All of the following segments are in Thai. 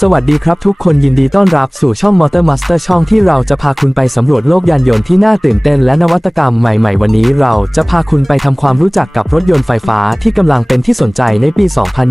สวัสดีครับทุกคนยินดีต้อนรับสู่ช่อง Motor Master ช่องที่เราจะพาคุณไปสำรวจโลกยานยนต์ที่น่าตื่นเต้นและนวัตกรรมใหม่ๆ วันนี้เราจะพาคุณไปทำความรู้จักกับรถยนต์ไฟฟ้าที่กำลังเป็นที่สนใจในปี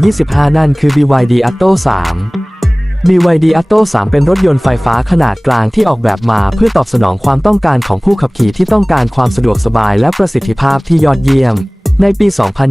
2025 นั่นคือ BYD Atto 3 BYD Atto 3 เป็นรถยนต์ไฟฟ้าขนาดกลางที่ออกแบบมาเพื่อตอบสนองความต้องการของผู้ขับขี่ที่ต้องการความสะดวกสบายและประสิทธิภาพที่ยอดเยี่ยม ในปี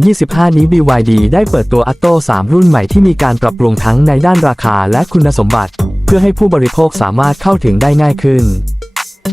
2025 นี้ BYD ได้เปิดตัว Atto 3 รุ่นใหม่ที่มีการปรับปรุงทั้งในด้านราคาและคุณสมบัติ เพื่อให้ผู้บริโภคสามารถเข้าถึงได้ง่ายขึ้น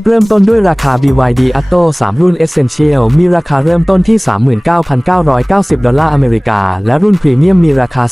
เริ่มต้นด้วยราคา BYD Atto 3 รุ่น Essential มีราคาเริ่มต้นที่ 39,990 ดอลลาร์อเมริกา และรุ่นพรีเมียมมีราคา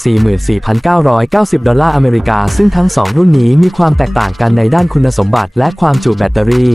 44,990 ดอลลาร์อเมริกา ซึ่งทั้ง 2 รุ่นนี้มีความแตกต่างกันในด้านคุณสมบัติและความจุแบตเตอรี่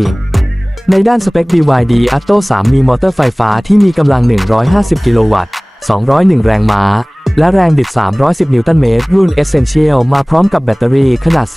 ในด้านสเปค BYD Atto 3 มีมอเตอร์ไฟฟ้าที่มีกำลัง 150 กิโลวัตต์ 201 แรงม้า และแรงบิด 310 นิวตันเมตร รุ่น Essential มาพร้อมกับแบตเตอรี่ขนาด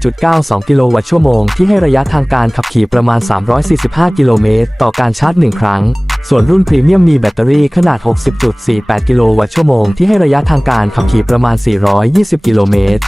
49.92 กิโลวัตต์ชั่วโมง ที่ให้ระยะทางการขับขี่ประมาณ 345 กิโลเมตร ต่อการชาร์จ 1 ครั้ง ส่วนรุ่นพรีเมียมมีแบตเตอรี่ขนาด 60.48 กิโลวัตต์ชั่วโมง ที่ให้ระยะทางการขับขี่ประมาณ 420 กิโลเมตร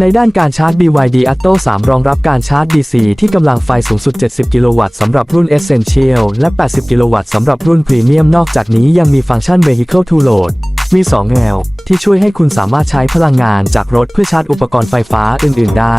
ในด้านการชาร์จ BYD Atto 3 รองรับการชาร์จ DC ที่กำลังไฟสูงสุด 70 กิโลวัตต์สำหรับรุ่น Essential และ 80 กิโลวัตต์สำหรับรุ่น Premium นอกจากนี้ยังมีฟังก์ชัน Vehicle to Load มี 2 แนว ที่ช่วยให้คุณสามารถใช้พลังงานจากรถเพื่อชาร์จอุปกรณ์ไฟฟ้าอื่น ๆ ได้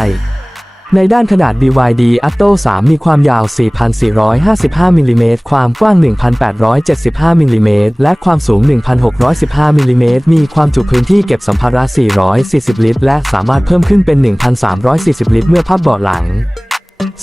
ในด้านขนาด BYD Atto 3 มีความยาว 4,455 มิลลิเมตร ความกว้าง 1,875 มิลลิเมตร และความสูง 1,615 มิลลิเมตร มีความจุพื้นที่เก็บสัมภาระ 440 ลิตร และสามารถเพิ่มขึ้นเป็น 1,340 ลิตร เมื่อพับเบาะหลัง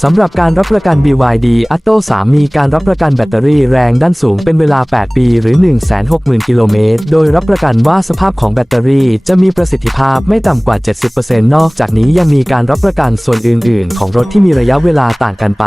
สำหรับการรับประกัน BYD Atto 3 มีการรับประกันแบตเตอรี่แรงด้านสูงเป็นเวลา 8 ปี หรือ 160,000 กิโลเมตร โดยรับประกันว่าสภาพของแบตเตอรี่จะมีประสิทธิภาพไม่ต่ำกว่า 70%นอกจากนี้ยังมีการรับประกันส่วนอื่น ๆ ของรถที่มีระยะเวลาต่างกันไป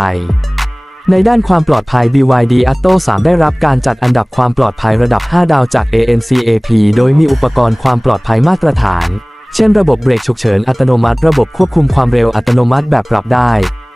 ในด้านความปลอดภัย BYD Atto 3 ได้รับการจัดอันดับความปลอดภัยระดับ 5 ดาวจาก ANCAP โดยมีอุปกรณ์ความปลอดภัยมาตรฐาน เช่นระบบเบรกฉุกเฉินอัตโนมัติ ระบบควบคุมความเร็วอัตโนมัติแบบปรับได้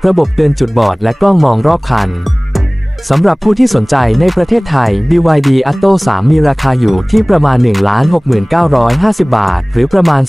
ระบบเตือนจุดบอดและกล้องมองรอบคันสำหรับผู้ที่สนใจในประเทศไทย BYD Atto 3 มีราคาอยู่ที่ประมาณ 1,6950 บาท หรือประมาณ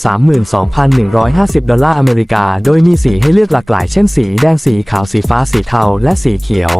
32,150 ดอลลาร์อเมริกา โดยมีสีให้เลือกหลากหลายเช่นสีแดงสีขาวสีฟ้าสีเทา และสีเขียว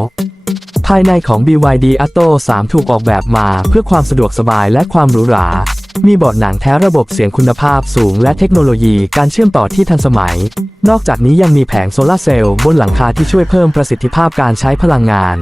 ภายในของ BYD Atto 3 ถูกออกแบบมาเพื่อความสะดวกสบายและความหรูหรา มีบาะหนังแท้ระบบเสียงคุณภาพสูงและเทคโนโลยีการเชื่อมต่อที่ทันสมัย นอกจากนี้ยังมีแผงโซลาร์เซลล์บนหลังคาที่ช่วยเพิ่มประสิทธิภาพการใช้พลังงาน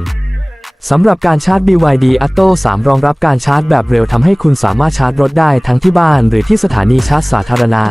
สำหรับการชาร์จ BYD Atto 3 รองรับการชาร์จแบบเร็วทำให้คุณสามารถชาร์จรถได้ทั้งที่บ้านหรือที่สถานีชาร์จสาธารณะ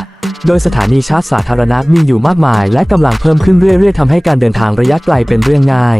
โดยสถานีชาร์จสาธารณะมีอยู่มากมาย และกำลังเพิ่มขึ้นเรื่อยๆทำให้การเดินทางระยะไกลเป็นเรื่องง่าย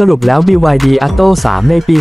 สรุปแล้ว BYD Atto 3 ในปี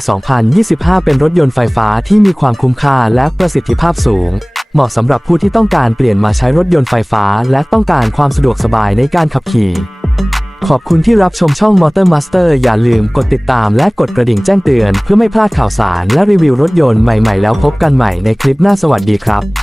2025 เป็นรถยนต์ไฟฟ้าที่มีความคุ้มค่าและประสิทธิภาพสูง เหมาะสำหรับผู้ที่ต้องการเปลี่ยนมาใช้รถยนต์ไฟฟ้า และต้องการความสะดวกสบายในการขับขี่ ขอบคุณที่รับชมช่อง Motor Master อย่าลืมกดติดตามและกดกระดิ่งแจ้งเตือน เพื่อไม่พลาดข่าวสารและรีวิวรถยนต์ใหม่ๆ แล้วพบกันใหม่ในคลิปหน้าสวัสดีครับ